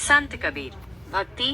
સંત કબીર ભક્તિ,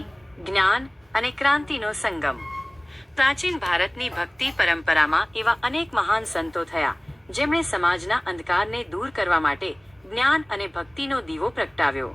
જ્ઞાન અને ક્રાંતિનો સંગમ. પ્રાચીન ભારતની ભક્તિ પરંપરામાં એવા અનેક મહાન સંતો થયા, જેમણે સમાજના અંધકારને દૂર કરવા માટે જ્ઞાન અને ભક્તિનો દીવો પ્રગટાવ્યો.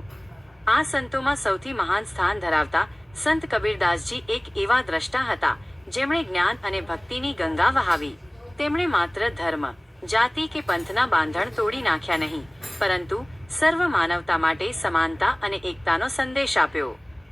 આ સંતોમાં સૌથી મહાન સ્થાન ધરાવતા સંત કબીરદાસજી એક એવા દ્રષ્ટા હતા, જેમણે જ્ઞાન અને ભક્તિની ગંગા વહાવી. તેમણે માત્ર ધર્મ, જાતિ કે પંથના બાંધણ તોડી નાખ્યા નહીં પરંતુ સર્વ માનવતા માટે સમાનતા અને એકતાનો સંદેશ આપ્યો.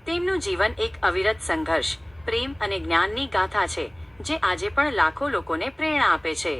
તેમનું જીવન એક અવિરત સંઘર્ષ, પ્રેમ અને જ્ઞાનની ગાથા છે, જે આજે પણ લાખો લોકોને પ્રેરણા આપે છે.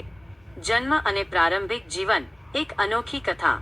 જન્મ અને પ્રારંભિક જીવન એક અનોખી કથા.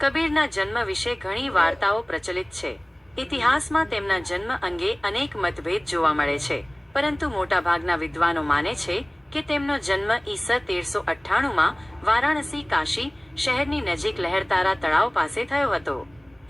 કબીરના જન્મ વિશે ઘણી વાર્તાઓ પ્રચલિત છે. ઇતિહાસમાં તેમના જન્મ અંગે અનેક મતભેદ જોવા મળે છે, પરંતુ મોટાભાગના વિદ્વાનો માને છે કે તેમનો જન્મ ઈસર તેરસો અઠ્ઠાણુંમાં વારાણસી કાશી શહેરની નજીક લહેરતારા તળાવ પાસે થયો હતો.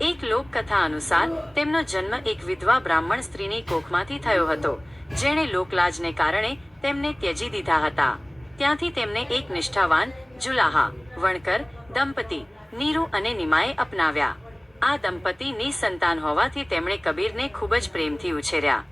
એક લોકકથા અનુસાર, તેમનો જન્મ એક વિધવા બ્રાહ્મણ સ્ત્રીની કોખમાંથી થયો હતો, જેણે લોકલાજને કારણે તેમને ત્યજી દીધા હતા. ત્યાંથી તેમને એક નિષ્ઠાવાન જુલાહા, વણકર, દંપતી, નીરુ અને નિમાએ અપનાવ્યા. આ દંપતી નિસંતાન હોવાથી તેમણે કબીરને ખૂબ જ પ્રેમથી ઉછેર્યા.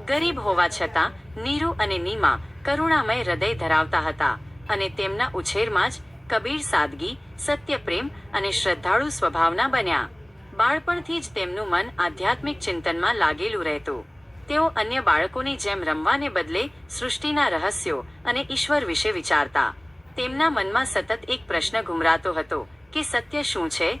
ગરીબ હોવા છતાં, નીરુ અને નીમા કરુણામય હૃદય ધરાવતા હતા અને તેમના ઉછેરમાં જ કબીર સાદગી સત્ય પ્રેમ અને શ્રદ્ધાળુ સ્વભાવના બન્યા. બાળપણથી જ તેમનું મન આધ્યાત્મિક ચિંતનમાં લાગેલું રહેતું. તેઓ અન્ય બાળકોની જેમ રમવાને બદલે સૃષ્ટિના રહસ્યો અને ઈશ્વર વિશે વિચારતા. તેમના મનમાં સતત એક પ્રશ્ન ઘુમરાતો હતો કે સત્ય શું છે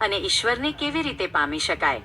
અને ઈશ્વરને કેવી રીતે પામી શકાય?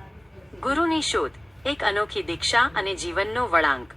ગુરુની શોધ, એક અનોખી દીક્ષા અને જીવનનો વળાંક.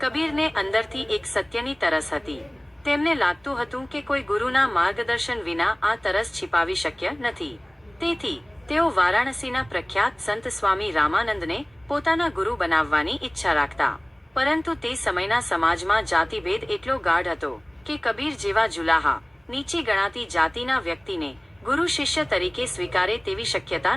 કબીરને અંદરથી એક સત્યની તરસ હતી. તેમને લાગતું હતું કે કોઈ ગુરુના માર્ગદર્શન વિના આ તરસ છિપાવી શક્ય નથી. તેથી, તેઓ વારાણસીના પ્રખ્યાત સંત સ્વામી રામાનંદને પોતાના ગુરુ બનાવવાની ઈચ્છા રાખતા. પરંતુ તે સમયના સમાજમાં જાતિભેદ એટલો ગાઢ હતો કે કબીર જેવા જુલાહા, નીચી ગણાતી જાતિના વ્યક્તિને ગુરુ શિષ્ય તરીકે સ્વીકારે તેવી શક્યતા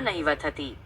નહીવત હતી.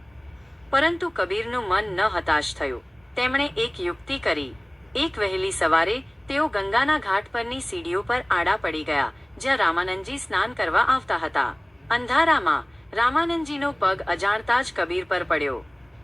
પરંતુ કબીરનું મન ન હતાશ થયું. તેમણે એક યુક્તિ કરી. એક વહેલી સવારે તેઓ ગંગાના ઘાટ પરની સીડીઓ પર આડા પડી ગયા, જ્યાં રામાનંદજી સ્નાન કરવા આવતા હતા. અંધારામાં, રામાનંદજીનો પગ અજાણતા જ કબીર પર પડ્યો.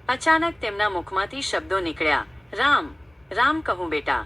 અચાનક તેમના મુખમાંથી શબ્દો નીકળ્યા, રામ રામ કહું બેટા.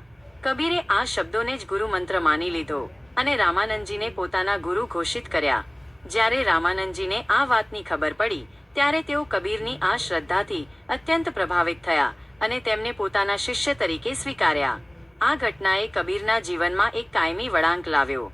કબીરે આ શબ્દોને જ ગુરુ મંત્ર માની લીધો અને રામાનંદજીને પોતાના ગુરુ ઘોષિત કર્યા. જ્યારે રામાનંદજીને આ વાતની ખબર પડી, ત્યારે તેઓ કબીરની આ શ્રદ્ધાથી અત્યંત પ્રભાવિત થયા અને તેમને પોતાના શિષ્ય તરીકે સ્વીકાર્યા. આ ઘટનાએ કબીરના જીવનમાં એક કાયમી વળાંક લાવ્યો.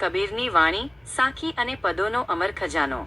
કબીરની વાણી, સાખી અને પદોનો અમર ખજાનો.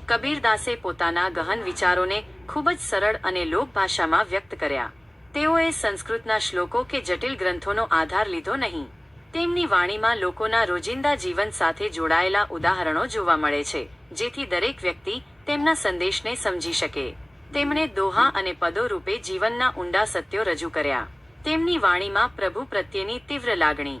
કબીરદાસે પોતાના ગહન વિચારોને ખૂબ જ સરળ અને લોકભાષામાં વ્યક્ત કર્યા. તેઓએ સંસ્કૃતના શ્લોકો કે જટિલ ગ્રંથોનો આધાર લીધો નહીં. તેમની વાણીમાં લોકોના રોજિંદા જીવન સાથે જોડાયેલા ઉદાહરણો જોવા મળે છે, જેથી દરેક વ્યક્તિ તેમના સંદેશને સમજી શકે. તેમણે દોહા અને પદો રૂપે જીવનના ઊંડા સત્યો રજૂ કર્યા. તેમની વાણીમાં પ્રભુ પ્રત્યેની તીવ્ર લાગણી,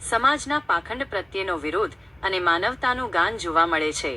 સમાજના પાખંડ પ્રત્યેનો વિરોધ અને માનવતાનું ગાન જોવા મળે છે.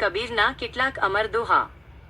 કબીરના કેટલાક અમર દોહા,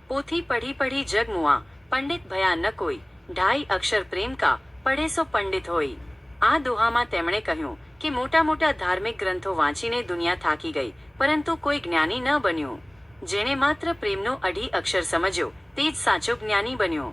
પોથી પઢી પઢી જગમુઆ, પંડિત ભયા ન કોઈ, ઢાઈ અક્ષર પ્રેમ કા પડે સો પંડિત હોય. આ દોહામાં તેમણે કહ્યું કે મોટા મોટા ધાર્મિક ગ્રંથો વાંચીને દુનિયા થાકી ગઈ, પરંતુ કોઈ જ્ઞાની ન બન્યું. જેણે માત્ર પ્રેમનો અઢી અક્ષર સમજ્યો, તે જ સાચો જ્ઞાની બન્યો.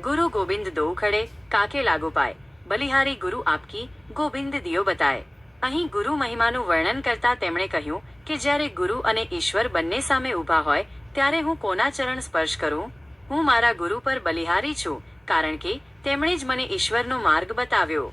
ગુરુ ગોવિંદ દોખડે કાકે લાગુ પાય. બલિહારી ગુરુ આપકી ગોવિંદ દિયો બતાય અહીં ગુરુ મહિમાનું વર્ણન કરતા તેમણે કહ્યું કે જ્યારે ગુરુ અને ઈશ્વર બંને સામે ઊભા હોય, ત્યારે હું કોના ચરણ સ્પર્શ કરું? હું મારા ગુરુ પર બલિહારી છું, કારણ કે તેમણે જ મને ઈશ્વરનો માર્ગ બતાવ્યો.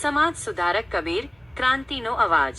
સમાજ સુધારક કબીર, ક્રાંતિનો અવાજ.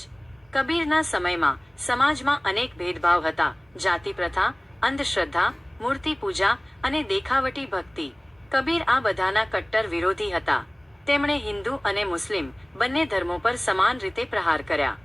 કબીરના સમયમાં સમાજમાં અનેક ભેદભાવ હતા. જાતિ પ્રથા, અંધશ્રદ્ધા, મૂર્તિ પૂજા અને દેખાવટી ભક્તિ. કબીર આ બધાના કટ્ટર વિરોધી હતા. તેમણે હિન્દુ અને મુસ્લિમ બંને ધર્મો પર સમાન રીતે પ્રહાર કર્યા.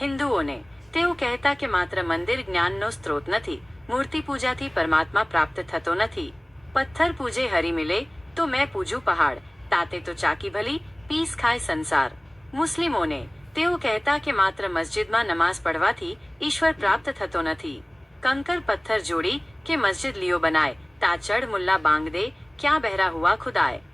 હિન્દુઓને તેઓ કહેતા કે માત્ર મંદિર જ્ઞાનનો સ્ત્રોત નથી, મૂર્તિ પૂજાથી પરમાત્મા પ્રાપ્ત થતો નથી. પથ્થર પૂજે હરી મિલે, તો મેં પૂજું પહાડ, તાતે તો ચાકી ભલી, પીસ ખાય સંસાર. મુસ્લિમોને તેઓ કહેતા કે માત્ર મસ્જિદમાં નમાઝ પઢવાથી ઈશ્વર પ્રાપ્ત થતો નથી. કંકર પથ્થર જોડી કે મસ્જિદ લિયો બનાય, તા ચઢ મુલ્લા બાંગ દે, ક્યાં બહેરા હુઆ ખુદાય.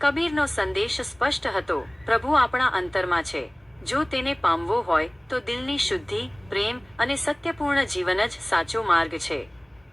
કબીરનો સંદેશ સ્પષ્ટ હતો, પ્રભુ આપણા અંતરમાં છે. જો તેને પામવો હોય, તો દિલની શુદ્ધિ, પ્રેમ અને સત્યપૂર્ણ જીવન જ સાચો માર્ગ છે.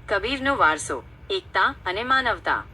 કબીરનો વારસો, એકતા અને માનવતા.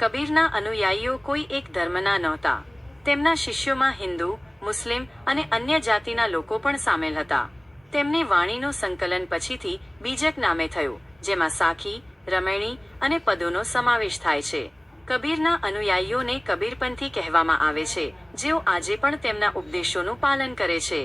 કબીરના અનુયાયીઓ કોઈ એક ધર્મના નહોતા. તેમના શિષ્યોમાં હિન્દુ, મુસ્લિમ અને અન્ય જાતિના લોકો પણ સામેલ હતા. તેમની વાણીનું સંકલન પછીથી બીજક નામે થયું, જેમાં સાખી, રમેણી અને પદોનો સમાવેશ થાય છે. કબીરના અનુયાયીઓને કબીરપંથી કહેવામાં આવે છે, જેઓ આજે પણ તેમના ઉપદેશોનું પાલન કરે છે.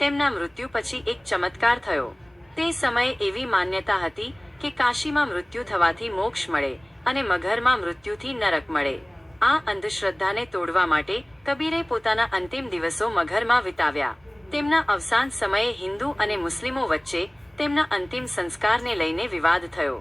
તેમના મૃત્યુ પછી એક ચમત્કાર થયો. તે સમયે એવી માન્યતા હતી કે કાશીમાં મૃત્યુ થવાથી મોક્ષ મળે અને મગરમાં મૃત્યુથી નરક મળે. આ અંધશ્રદ્ધાને તોડવા માટે કબીરે પોતાના અંતિમ દિવસો મગરમાં વિતાવ્યા. તેમના અવસાન સમયે હિન્દુ અને મુસ્લિમો વચ્ચે તેમના અંતિમ સંસ્કારને લઈને વિવાદ થયો.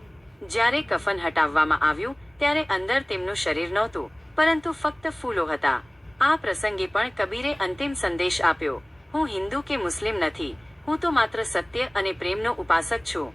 જ્યારે કફન હટાવવામાં આવ્યું ત્યારે અંદર તેમનું શરીર નહોતું, પરંતુ ફક્ત ફૂલો હતા. આ પ્રસંગે પણ કબીરે અંતિમ સંદેશ આપ્યો, હું હિન્દુ કે મુસ્લિમ નથી, હું તો માત્ર સત્ય અને પ્રેમનો ઉપાસક છું.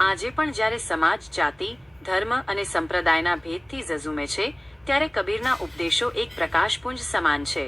આજે પણ જ્યારે સમાજ, જાતિ, ધર્મ અને સંપ્રદાયના ભેદથી ઝઝુમે છે, ત્યારે કબીરના ઉપદેશો એક પ્રકાશપુંજ સમાન છે.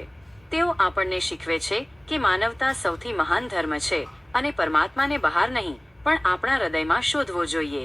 તેઓ આપણને શીખવે છે કે માનવતા સૌથી મહાન ધર્મ છે અને પરમાત્માને બહાર નહીં, પણ આપણા હૃદયમાં શોધવો જોઈએ.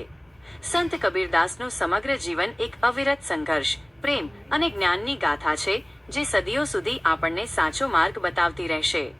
સંત કબીરદાસનું સમગ્ર જીવન એક અવિરત સંઘર્ષ, પ્રેમ અને જ્ઞાનની ગાથા છે, જે સદીઓ સુધી આપણને સાચો માર્ગ બતાવતી રહેશે.